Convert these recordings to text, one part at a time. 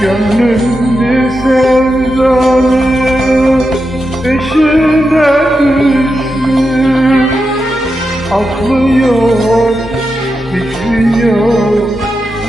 Gönlüm bir sevdanın peşine düşmüş. Aklı yok, fikri yok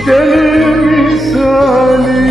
Deli misali.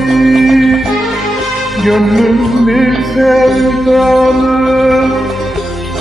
Gönlüm bir sevdanın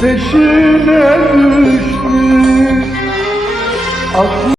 peşine düşmüş. Aklı